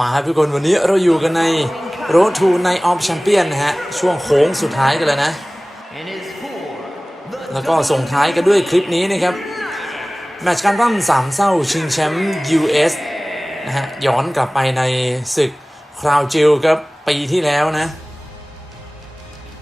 มาครับทุกคนวันนี้เราอยู่กันใน Road to Night of Champion นะฮะ ช่วงโค้งสุดท้ายกันแล้วนะ แล้วก็ส่งท้ายกันด้วยคลิปนี้นะครับ แมตช์การปั้มสามเศร้าชิงแชมป์ US นะฮะ ย้อนกลับไปในศึกคราวจิลครับปีที่แล้วนะ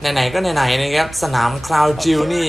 ไหน ๆ ก็ไหน ๆ นะครับ สนามคราวจิลนี่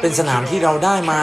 เป็นสนามที่เราได้มา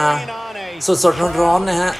สดๆร้อนๆนะฮะ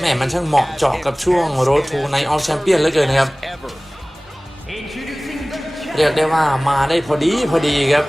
แหม่มันช่างเหมาะเจาะกับช่วง Road to Night of Champion เหลือเกินนะครับ เรียกได้ว่ามาได้พอดีพอดีครับ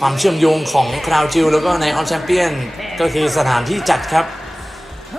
ความเชื่อมโยงของคราวจิลแล้วก็ในออฟแชมเปี้ยนก็คือสถานที่จัดครับ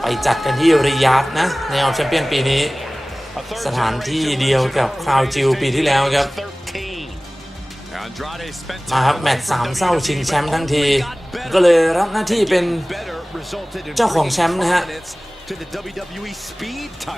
ไปจัดกันที่ริยาดนะในออฟแชมเปี้ยนปีนี้ สถานที่เดียวกับคราวจิลปีที่แล้วครับ มาครับแมตช์สามเศร้าชิงแชมป์ทั้งที ก็เลยรับหน้าที่เป็นเจ้าของแชมป์นะฮะ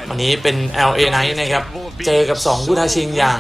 วันนี้เป็น LA Knight นะครับ เจอกับ 2 ผู้ท้าชิงอย่าง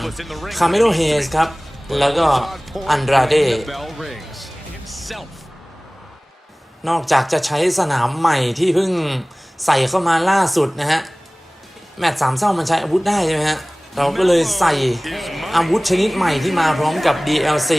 คาเมโ o เฮสครับ แล้วก็อันดราเดนอกจากจะใช้สนามใหม่ที่เพิ่งใส่เข้ามาล่าสุดนะฮะ แมตช์สามเศร้ามันใช้อาวุธได้ใช่ไหมฮะ เราก็เลยใส่อาวุธชนิดใหม่ที่มาพร้อมกับ DLC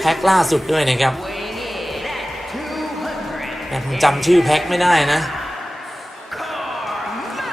แพ็คล่าสุดด้วยนะครับแต่ผมจำชื่อแพ็คไม่ได้นะ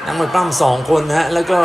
นักมวยปล้ำสองคนนะฮะ แล้วก็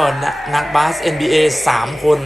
นักบาส NBA 3 คน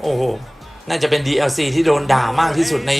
โอ้โห น่าจะเป็น DLC ที่โดนด่ามากที่สุดใน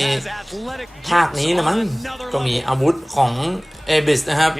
ภาคนี้ละมั้ง ก็มีอาวุธของเอบิสนะครับ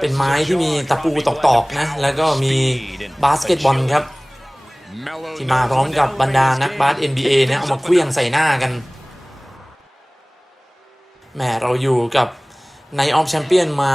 เป็นไม้ที่มีตะปูตอกๆนะ แล้วก็มีบาสเกตบอลครับ ที่มาพร้อมกับบรรดานักบาส NBA นะเอามาเคลื่องใส่หน้ากัน แหมเราอยู่กับในออฟแชมเปี้ยนมา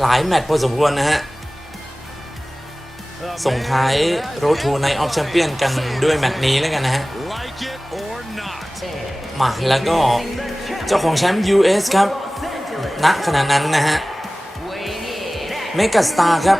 หลายแมตช์พอสมควรนะฮะ ส่งท้ายโรทูในออฟแชมเปี้ยนกันด้วยแมตช์นี้แล้วกันนะฮะมาแล้วก็เจ้าของแชมป์ US ครับณขณะนั้นนะฮะเมกาสตาร์ครับ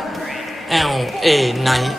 LA Knight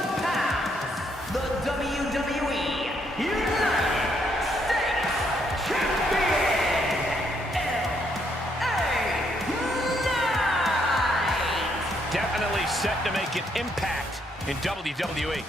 Definitely set to make an impact in WWE.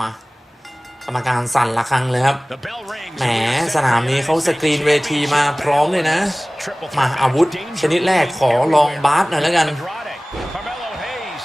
มากรรมการสั่นระฆังเลยครับ The bell rings. แหม สนามนี้เขาสกรีนเวทีมาพร้อมเลยนะ มาอาวุธ ชนิดแรกขอลองบาสหน่อยแล้วกัน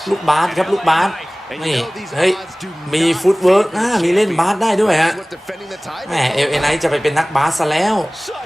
ลูกบาสครับลูกบาส นี่เฮ้ยมีฟุตเวิร์กนะมีเล่นบาสได้ด้วยฮะแหมเอลเอไนจะไปเป็นนักบาสซะแล้ว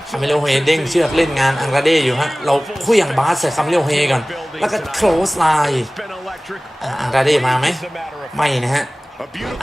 คาเมเลโฮเฮเด้งเชือกเล่นงานอังกราเดอยู่ฮะเราคุยอย่างบาสใส่คาเมเลโฮเฮก่อนแล้วก็โคลสไลน์อะอังกราเดมาไหมไม่นะฮะ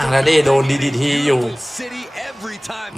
อังกราเดโดนดีดีทีอยู่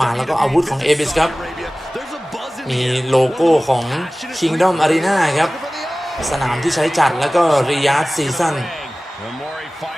มาแล้วก็อาวุธของเอบิสครับ มีโลโก้ของ Kingdom Arena ครับ สนามที่ใช้จัดแล้วก็ริยาดซีซั่น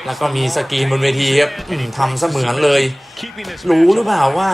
แล้วก็มีสกรีนบนเวทีครับอืมทำเสมือนเลย รู้หรือเปล่าว่า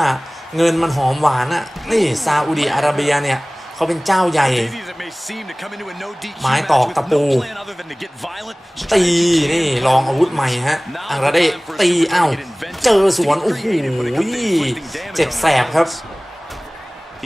เงินมันหอมหวานอะนี่ซาอุดีอาระเบียเนี่ยเขาเป็นเจ้าใหญ่ ไม้ตอกตะปู ตีนี่ลองอาวุธใหม่ฮะอังกราเดตีเอ้าเจอสวนโอ้โหเจ็บแสบครับ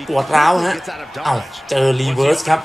ปวดร้าวฮะเอ้าเจอรีเวิร์สครับ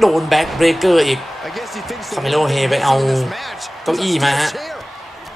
โดนแบ็กเบรกเกอร์อีกคาเมโลเฮไปเอา เก้าอี้มาฮะ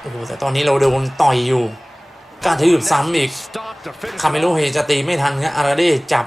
โอ้โหแต่ตอนนี้เราโดนต่อยอยู่กล้ารถือซ้ำอีกคาเมโลเฮจะตีไม่ทันครับอาราเดจับ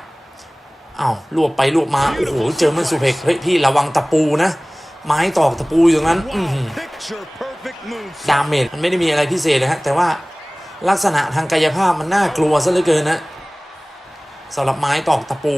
อ้าวรวบไปรวบมาโอ้โหเจอมันสุเพกเฮ้ยพี่ระวังตะปูนะไม้ตอกตะปูอยู่ตรงนั้นดาเมจมันไม่ได้มีอะไรพิเศษนะฮะแต่ว่าลักษณะทางกายภาพมันน่ากลัวซะเหลือเกินนะสำหรับไม้ตอกตะปู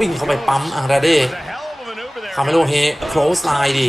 วิ่งเข้าไปปั๊มอังราเดคาเมโลเฮโคลสไลน์ดี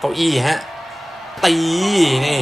เก้าอี้ฮะ ตีนี่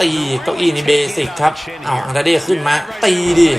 ตีเก้าอี้นี่เบสิกครับเอาอังดาเดขึ้นมา ตีดิ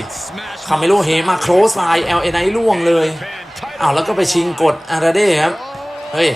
คาเมโลเฮมาโคลสไลน์เอลเอไนล่วงเลยเอาแล้วก็ไปชิงกดอังดาเดครับ เฮ้ย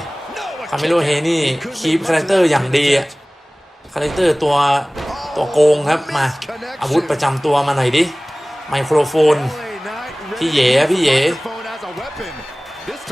คาเมโลเฮนี่คีปคาแรคเตอร์อย่างดีคาแรคเตอร์ตัวตัวโกงครับมา อาวุธประจำตัวมาหน่อยดิ ไมโครโฟน พี่เหยพี่เหย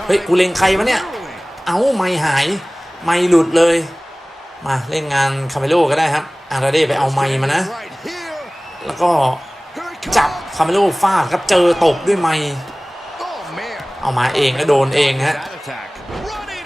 เฮ้ย กูเล็งใครวะเนี่ย เอ้า ไม่หาย ไม่หลุดเลย มาเล่นงานคาเมโลก็ได้ครับอังราเดไปเอาไม้มานะ แล้วก็จับคาเมโลฟาดครับเจอตบด้วยไม้เอามาเองก็โดนเองฮะ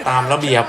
ตามระเบียบ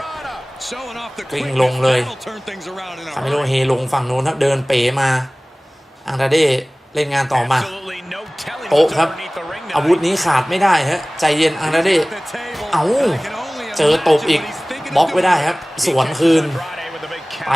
กลิ้งลงเลยคาเมโลเฮลงฝั่งโน้นครับเดินเป๋มาอังราเดเล่นงานต่อมาโต๊ะครับ อาวุธนี้ขาดไม่ได้ฮะ ใจเย็นอังราเดเอาเจอตบอีก บล็อกไว้ได้ครับ สวนคืน ไป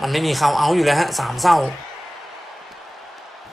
มันไม่มีเขาเอาอยู่แล้วฮะสามเศร้า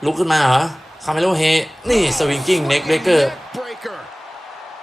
ลุกขึ้นมาเหรอคาเมโลเฮ นี่สวิงกิ้งเน็กเบเกอร์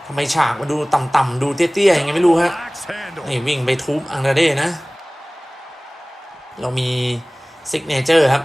ทำไมฉากมันดูต่ำๆดูเตี้ยๆยังไงไม่รู้ฮะนี่วิ่งไปทุบอังราเดนะ เรามีซิกเนเจอร์ครับ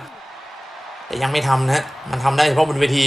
แต่ยังไม่ทำนะฮะ มันทำได้เฉพาะบนเวที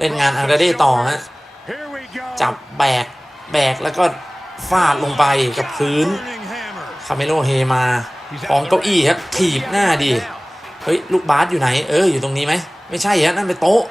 เล่นงานอัง the ราเดต่อฮะ จับแบกแบกแล้วก็ ฟาดลงไปกับพื้นคาเมโลเฮมาพร้อมเก้าอี้ครับถีบหน้าดี เฮ้ย ลูกบาสอยู่ไหน เออ อยู่ตรงนี้ไหม ไม่ใช่ฮะนั่นเป็นโต๊ะ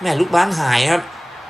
แม่ลูกบาสหายครับ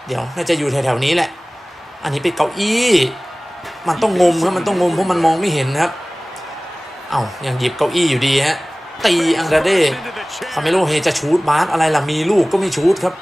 เดี๋ยวน่าจะอยู่แถวๆนี้แหละ อันนี้เป็นเก้าอี้ มันต้องงมครับ มันต้องงมเพราะมันมองไม่เห็นครับ เอ้ายังหยิบเก้าอี้อยู่ดีฮะ ตีอังราเดคาเมโลเฮจะชูดบาสอะไรล่ะ มีลูกก็ไม่ชูดครับ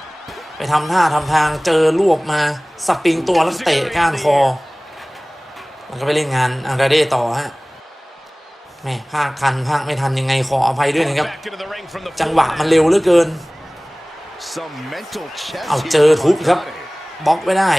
ไปทำท่าทำทางเจอรวบมา สปริงตัวแล้วเตะก้านคอ มันก็ไปเล่นงานอังราเดต่อฮะแม่ภาคทันภาคไม่ทันยังไงขออภัยด้วยนะครับ Back into the ring from the จังหวะมันเร็วเหลือเกิน Some mental chess เอา here เจอ from ทุบครับ Andrade. บล็อกไม่ได้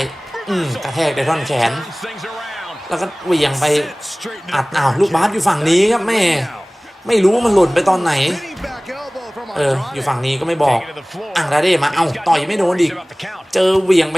อืมกระแทกในท่อนแขน Turns things around. แล้วก็เหวี่ยงไป Straighten it อัด back อ้าวลูกบาสอยู่ฝั่งนี้ครับแม่ now. ไม่รู้ว่ามันหล่นไปตอนไหน Spinning back elbow from เออ Andrade. อยู่ฝั่งนี้ก็ไม่บอก Taking to the floor. อังราเดมาเอ้า He's got ต่อย no ไม่โดน worries อีก about the count. เจอเหวี่ยงไป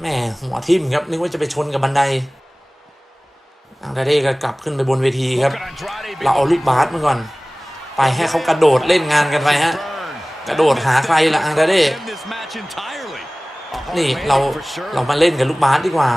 แหม่หัวทิ่มครับนึกว่าจะไปชนกับบันได อังราเดก็กลับขึ้นไปบนเวทีครับ Look at Andrade being เราเอาลูกบาสมาก่อน ไปให้เขากระโดดเล่นงานกันไปฮะ Burn. กระโดดหาใครละอังราเด End this match entirely. A hard นี่ landing เรา for sure. เรามาเล่นกับลูกบาสดีกว่า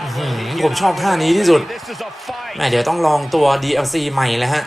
Ah, หือ he ผมชอบท่านี้ที่สุด This is a fight. แม่เดี๋ยวต้องลองตัว DLC ใหม่แล้วฮะ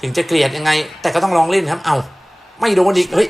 ถึงจะเกลียดยังไง แต่ก็ต้องลองเล่นครับ เอาไม่โดนอีก เฮ้ย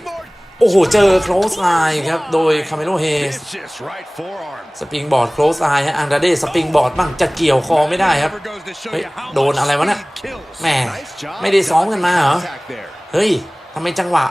โอ้โห เจอ close line ครับ โดยคาเมโลเฮ Vicious right forearm. สปริงบอร์ด close line ฮะอังดาเดสปริงบอร์ดบ้างจะเกี่ยวคอไม่ได้ครับ Never goes to show เฮ้ย you how โดน much อะไรวะน่ะ speed kills. แม่ Nice job ไม่ได้ซ้อมกันมาเหรอ attack there. เฮ้ยทำไมจังหวะ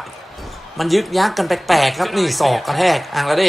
มันยึกยักกันแปลกๆครับนี่ศอกกระแทกอังดาเด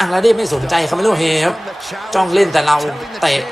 อังดาเดไม่สนใจคาเมโลเฮครับ From the challenge, จ้องเล่นแต่เรา telling the เตะ champ,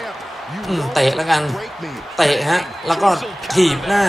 you อืม will เตะแล้วกัน break me. เตะฮะ แล้วก็ถีบหน้า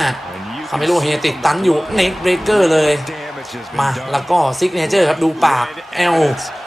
คาเมโลเฮติดตันอยู่เน็กเบรกเกอร์เลย Damage has been มา done. แล้วก็ซิกเนเจอร์ครับดูปาก L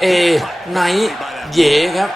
A ไนเยครับ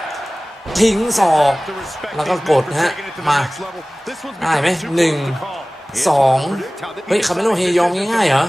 ทิ้งศอก The respect แล้วก็ these ก men ด for ฮะ taking it to the มา next level. This one's ได้ไหม become too หนึ่ง close to call. It's สอง hard to predict how they เฮ้ย each คาเมโล side เฮ is ยอม just ง่ายๆเหรอ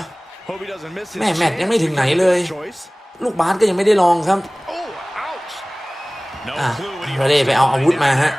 Hope he doesn't miss his แม่แมตช์ chance ยังไม่ถึงไหน to make เลย this choice. ลูกบาสก็ยังไม่ได้ลองครับ Oh, ouch. No อะ clue what he ไม่ได้ hopes ไป to เอา do อา right วุธมา now. ฮะ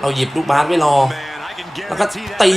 เราหยิบลูกบาสไว้รอ Man, I can แล้วก็ guarantee that ตี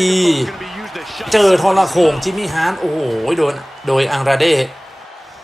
microphone's gonna be used to shut เจอทร somebody โขงจิมมี่ฮาร์ดโอ้โหโดนโดยอังราเด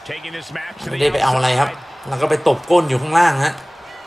Taking this match to ไม่ the ได้ไปเอาอะไรครับ outside. แล้วก็ไปตบก้นอยู่ข้างล่างฮะ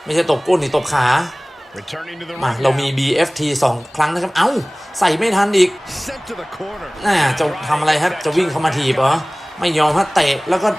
ไม่ใช่ตบก้นนี่ตบขา Returning to the มา ring เรา now. มี BFT 2 ครั้งนะครับ เอ้า ใส่ไม่ทันอีก Sent to the corner. น่าจะทำอะไรครับ จะวิ่งเข้ามาถีบเหรอ ไม่ยอมฮะเตะ แล้วก็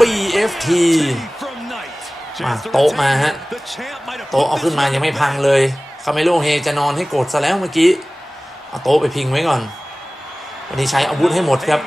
BFT From Knight. มา Chance to โต๊ะมา retain. ฮะ The champ might have โต๊ะ put เอา this ขึ้นมา one ยังไม่ to พัง bed. เลย คาเมโลเฮจะนอนให้กดซะแล้วเมื่อกี้ เอาโต๊ะไปพิงไว้ก่อน วันนี้ใช้อาวุธให้หมดครับ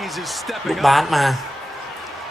ลูกบาสมา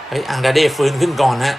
เฮ้ยอังดาเดฟื้นขึ้นก่อนฮะ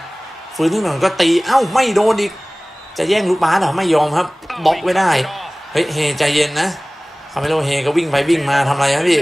ฟื้นขึ้นก่อนก็ตีเอ้าไม่โดนอีก จะแย่งลูกบาสเหรอไม่ยอมครับบล็อกไว้ได้เฮ้ยเฮใจเย็นนะคาเมโลเฮก็วิ่งไปวิ่งมาทำอะไรครับพี่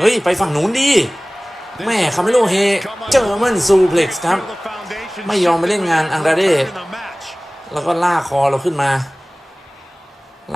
เฮ้ยไปฝั่งนู้นดิแม่คาเมโลเฮเจอมันซูเพล็กซ์ครับ ไม่ยอมไปเล่นงานอังดาเด in the match. แล้วก็ลากคอเราขึ้นมา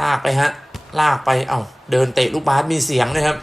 ลากไปฮะ ลากไปเอ้าเดินเตะลูกบาสมีเสียงด้วยครับ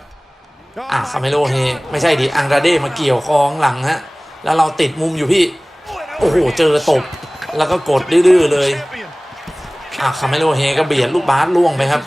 อะคาเมโลเฮไม่ใช่ดิอังดาเดมาเกี่ยวคอข้างหลังฮะแล้วเราติดมุมอยู่พี่ โอ้โห เจอตบ แล้วก็กดดื้อเลยอะคาเมโลเฮก็เบียดลูกบาสล่วงไปครับ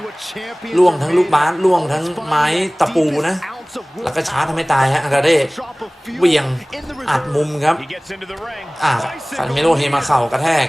ล่วงทั้งลูกบาสล่วงทั้งไม้ตะปูนะ แล้วก็ช้าทำให้ตายฮะอังดาเด Drop of fuel เวียงอัดมุมครับอะคาเมโลเฮมาเข่ากระแทก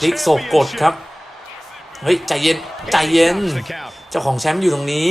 พลิกศพกดครับ เฮ้ย ใจเย็น ใจเย็น เจ้าของแชมป์อยู่ตรงนี้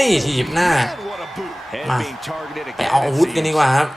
นี่ถีบหน้า And what a boot. Head Ma. being targeted ไป again, เอาอาวุธ it กันดี seems. กว่าครับ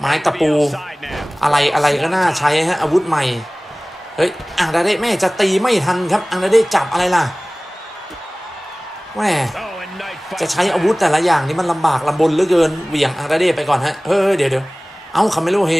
ไม้ตะปู To the outside now. อะไรอะไรก็น่าใช้ฮะอาวุธใหม่ เฮ้ยอังดาเดแม่จะตีไม่ทันครับอังดาเดจับอะไรล่ะแม่ Oh, and night fight จะใช้อาวุธแต่ละอย่างนี่มันลำบากลำบนเหลือเกินเหวี่ยงอังดาเดไปก่อนฮะเฮ้ยเดี๋ยวเดี๋ยวเอาคาเมโลเฮ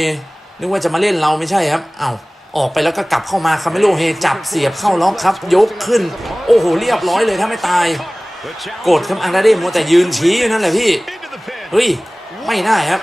นึกว่าจะมาเล่นเราไม่ใช่ครับ เอาออกไปแล้วก็กลับเข้ามาคาเมโลเฮจับเสียบเข้าล็อกครับ ยกขึ้น โอ้โหเรียบร้อยเลยถ้าไม่ตาย The challenge กดครับอังดาเดมัวแต่ยืนชี้อยู่นั่นแหละพี่เฮ้ยไม่ได้ครับ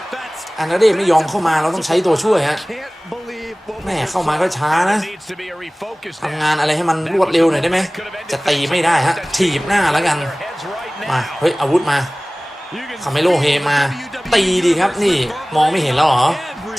อังดาเดไม่ยอมเข้ามาเราต้องใช้ตัวช่วยฮะแม่เข้ามาก็ช้านะทำงานอะไรให้มันรวดเร็วหน่อยได้ไหมจะตีไม่ได้ฮะถีบหน้าแล้วกันมาเฮ้ยอาวุธมาคาเมโลเฮมา ตีดีครับนี่มองไม่เห็นแล้วเหรอ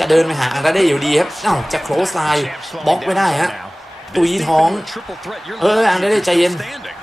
จะเดินไปหาอังดาเดอยู่ดีครับเอ้าจะโคลสไลน์บล็อกไม่ได้ฮะ ตุยท้อง เอออังดาเดใจเย็น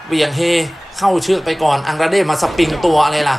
เบี่ยงเฮเข้าเชือกไปก่อนอังดาเดมาสปริงตัวอะไรล่ะ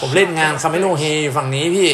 ผมเล่นงานคาเมโลเฮฝั่งนี้พี่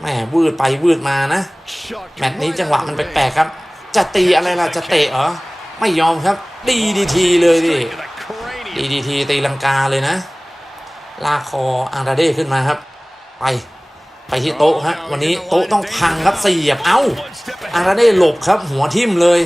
แหมวืดไปวืดมานะแมตช์นี้จังหวะมันแปลกๆครับ จะตีอะไรล่ะจะเตะเหรอไม่ยอมครับดีดีทีเลยดิดีดีทีตีลังกาเลยนะ ลากคออังดาเด้ขึ้นมาครับ ไปไปที่โต๊ะฮะวันนี้โต๊ะต้องพังครับเสียบเอ้าอังดาเด้หลบครับ หัวทิ่มเลย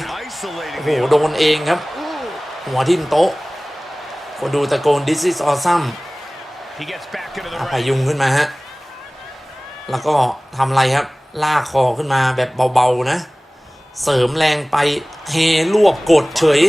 โอ้โหโดนเองครับ หัวทิ่มโต๊ะ คนดูตะโกน this is awesome He gets back into the อา ring. พยุงขึ้นมาฮะ แล้วก็ทำอะไรครับ ลากคอขึ้นมาแบบเบาๆนะ เสริมแรงไปเฮรวบกดเฉย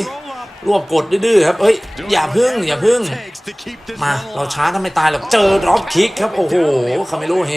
รวบกดดื้อๆครับเอ้ย อย่าพึ่ง อย่าพึ่ง มา เราช้าถ้าไม่ตายหรอกเจอดรอปคิกครับ โอ้โห คาเมโลเฮ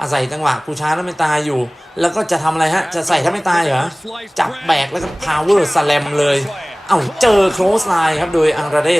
อาศัยจังหวะกูช้าถ้าไม่ตายอยู่ แล้วก็จะทำอะไรฮะ จะใส่ถ้าไม่ตายเหรอ จับแบกแล้วก็พาวเวอร์สแลมเลย เอ้าเจอโคลสไลน์ครับโดยอังราเด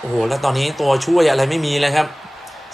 โอ้โห แล้วตอนนี้ตัวช่วยอะไรไม่มีเลยครับ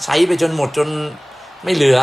ใช้ไปจนหมดจนไม่เหลือ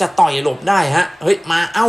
จะต่อยหลบได้ฮะ เฮ้ย มาเอ้า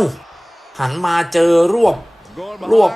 หันมาเจอรวบ รวบ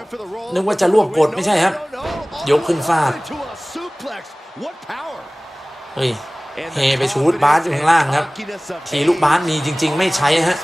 นึกว่าจะรวบกดไม่ใช่ครับ ยกขึ้นฟาดเฮ้ย เฮไปชูดบาสอยู่ข้างล่างครับ ทีลูกบาสมีจริง ๆ ไม่ใช้ฮะ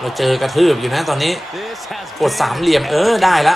เราเจอกระทืบอยู่นะตอนนี้ กดสามเหลี่ยมเออได้ละ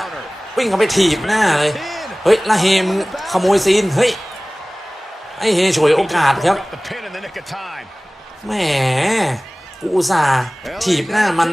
วิ่งเข้าไปถีบหน้าเลย เฮ้ยและเฮมงขโมยซีน เฮ้ย ไอเฮฉวยโอกาสครับ แหม กูอุตส่าห์ถีบหน้ามัน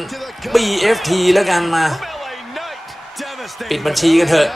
BFT แล้วกันมา ปิดบัญชีกันเถอะ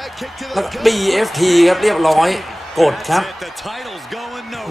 แล้ว BFT ครับเรียบร้อย กดครับ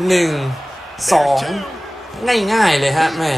1 2ง่ายๆเลยฮะแม่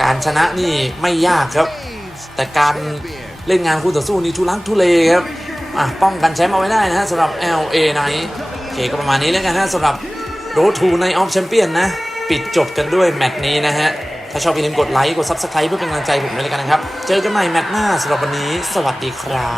การชนะนี่ไม่ยากครับ แต่การเล่นงานคู่ต่อสู้นี่ทุลักทุเลครับอะป้องกันแชมป์เอาไว้ได้นะฮะสำหรับ LA Knight โอเคก็ประมาณนี้แล้วกันนะสำหรับ Road to Night of Champion นะ ปิดจบกันด้วยแมตช์นี้นะฮะ ถ้าชอบอย่าลืมกดไลค์ กด Subscribe เพื่อเป็นกำลังใจผมด้วยกันนะครับ เจอกันใหม่แมตช์หน้าสำหรับวันนี้ สวัสดีครั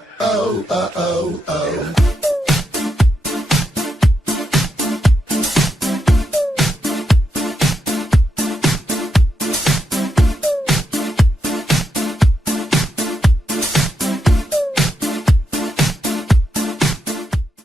บ oh, oh, oh, oh.